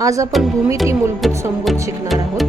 आज आपण भूमिती मूलभूत संबोध शिकणार आहोत.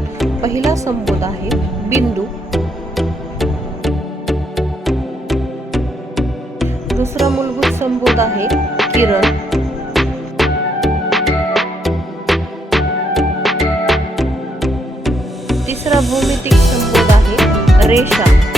पहिला संबोध आहे बिंदू. दुसरा मूलभूत संबोध आहे किरण. तिसरा भूमितिक संबोध आहे रेषा.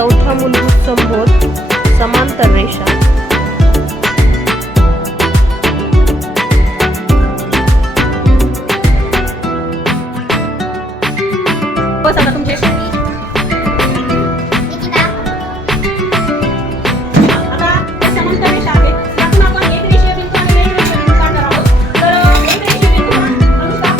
चौथा मूलभूत संबोध समांतर रेषा. आता तुमचे.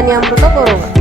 आणि अमृता बरोबर.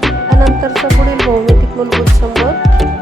त्यानंतरचा पुढील भौमितिक मूलभूत संबंध